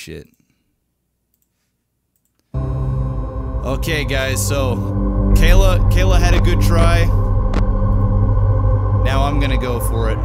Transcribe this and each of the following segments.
shit. Okay, guys, so Kayla Kayla had a good try. Now I'm gonna go for it.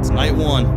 It's night one.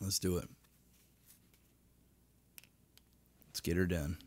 Let's do it. Let's get her done.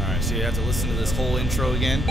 Alright, so you have to listen to this whole intro again.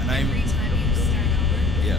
And I'm. Every time you start over. Yeah.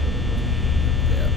Yeah.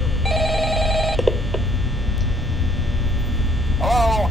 Hello?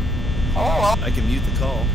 Hello? I can mute the call.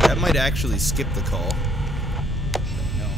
That might actually skip the call. No.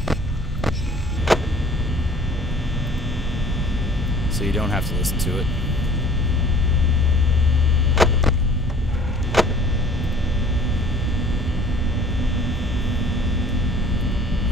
So you don't have to listen to it.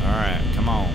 Alright, come on.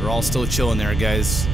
We're all still chilling there, guys.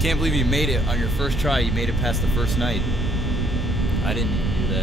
Can't believe you made it on your first try. You made it past the first night. I didn't even do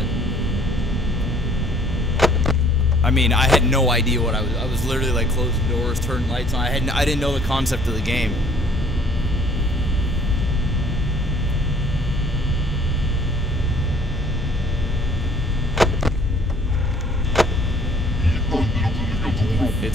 that. I mean, I had no idea what I was. I was literally like closing doors, turning lights on. I had. I didn't know the concept of the game.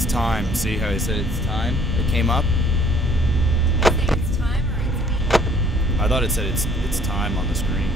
It's time. See how I said it's time? It came up. It's time it's. I thought it said it's it's time on the screen.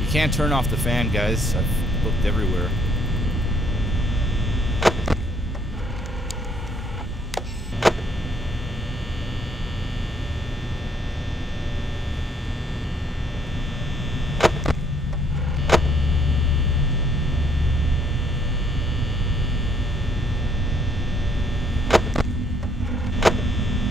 You can't turn off the fan, guys. I've looked everywhere.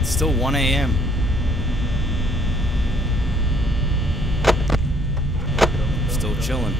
It's still 1 a.m. Still chilling.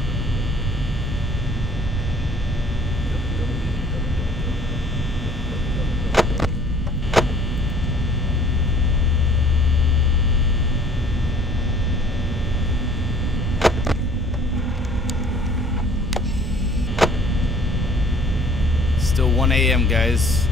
Still 1 a.m., guys.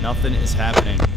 Nothing is happening.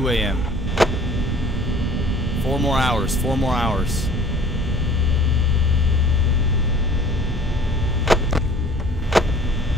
Two a.m. Four more hours. Four more hours.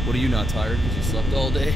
What are you not tired because you slept all day?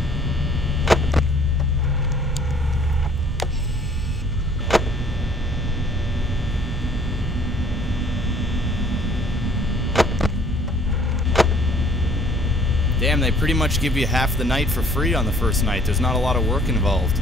they pretty much give you half the night for free on the first night. There's not a lot of work involved.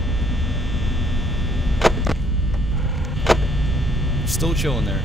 Still chilling there.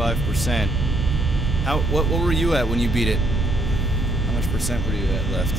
Five percent. How, what, what were you at when you beat it? How much percent were you at left?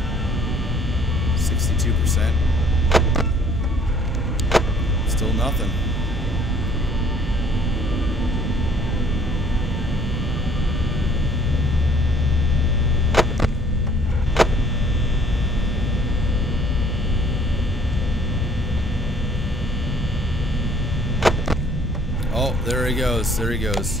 There he goes. There he goes.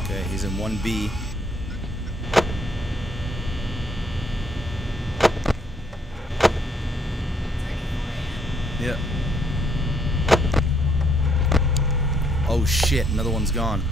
Okay, he's in 1B. Yeah. Oh shit, another one's gone.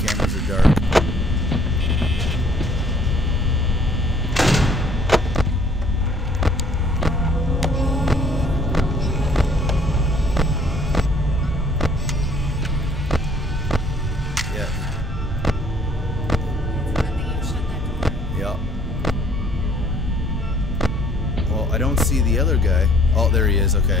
Okay. Oh, there he is. Okay.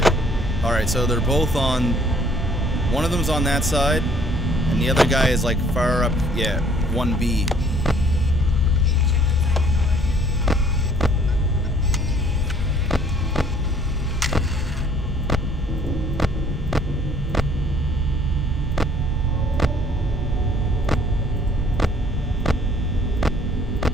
All right, so they're both on... One of them's on that side, and the other guy is, like, far up... Yeah, 1B.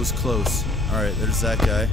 Was close. Alright, there's that guy.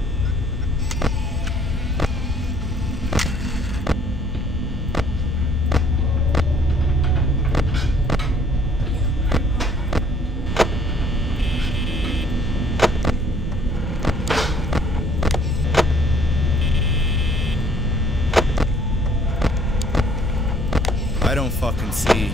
I don't fucking see.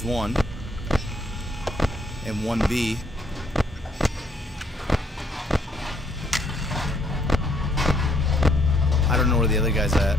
There's one. And 1B. I don't know where the other guy's at.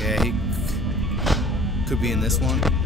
Yeah, he could be in this one.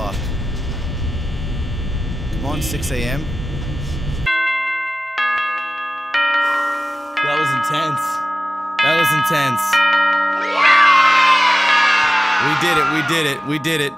Oh fuck. Come on, 6 a.m. That was intense. That was intense. We did it. We did it. We did it.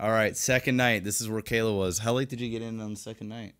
All right, second night. This is where Kayla was. How late did you get in on the second night?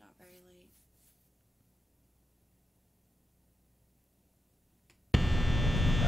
Not very late.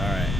All right.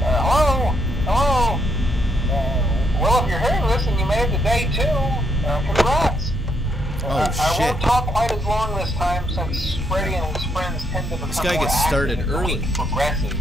Uh, hello? Hello? Uh, well, if you're hearing this and you made it to day two, uh, congrats. Oh, Uh, I shit. won't talk quite as long this time since Freddy and his friends tend to become guy more gets started active as the early. week progresses.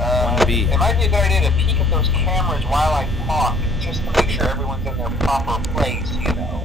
Uh, 1B. It might be a good idea to peek at those cameras while I talk, just to make sure everyone's in their proper place, you know.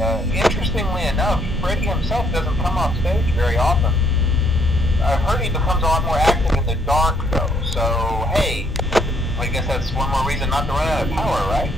Uh, interestingly enough, Freddy himself doesn't come off stage very often. I've heard he becomes a lot more active in the dark, though, so hey, I guess that's one more reason not to run out of power, right?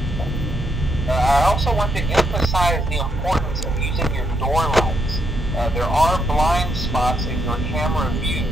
Uh, I also want to emphasize the importance of using your door lights. Uh, there are blind spots in your camera view,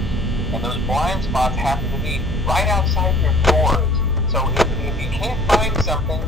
and those blind spots happen to be right outside your doors. So if, if you can't find something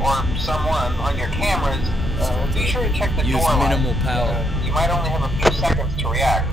or someone on your cameras, uh, be sure to check the Use door light. minimal power. Uh, you might only have a few seconds to react.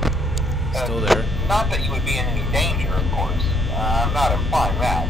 Uh, Still there. Not that you would be in any danger, of course. Uh, I'm not implying that.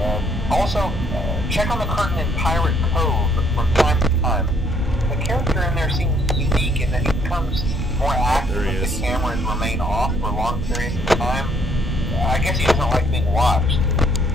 Uh, also, uh, check on the curtain in Pirate Cove from time to time. The character in there seems unique in that he becomes more active if is. the cameras remain off for long periods of time. I guess he doesn't like being watched.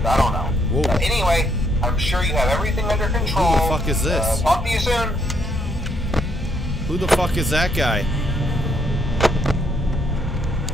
I don't know. Uh, anyway, I'm sure you have everything under control. Who the fuck is this? Uh, talk to you soon. Who the fuck is that guy?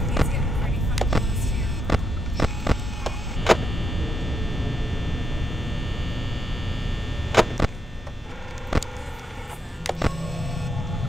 He's getting pretty fucking close to you.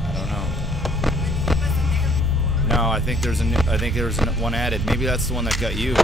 I don't know. He wasn't there before. No, I think there's a new, I think there's an, one added. Maybe that's the one that got you.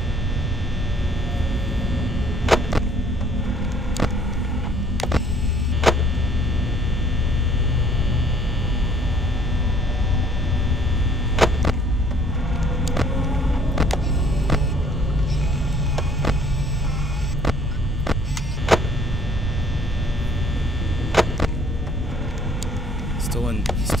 Still in. St-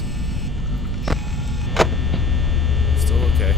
still okay.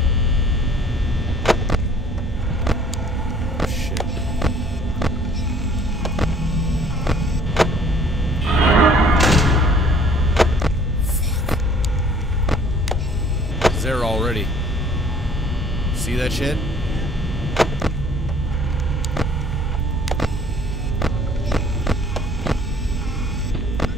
Oh, shit. He's there already. See that shit?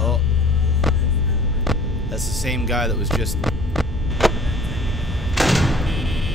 Oh. That's the same guy that was just.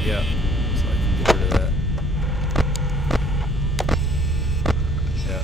Yeah. So I can get rid of that. Yeah.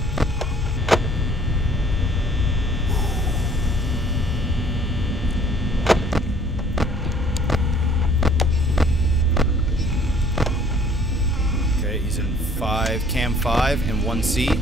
Okay, he's in five, cam five and one C.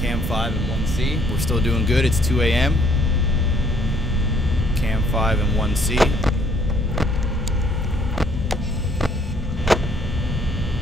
Cam 5 and 1C. We're still doing good. It's 2 a.m. Cam 5 and 1C.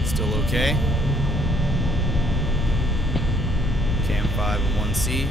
Still okay. Cam 5 and 1C.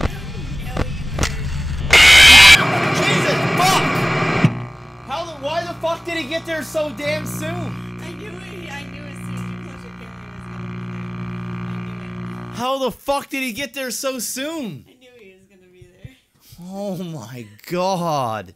No, you were. Jesus, fuck! How the, why the fuck did he get there so damn soon? How the fuck did he get there so soon? I knew he was gonna be there. Oh my god.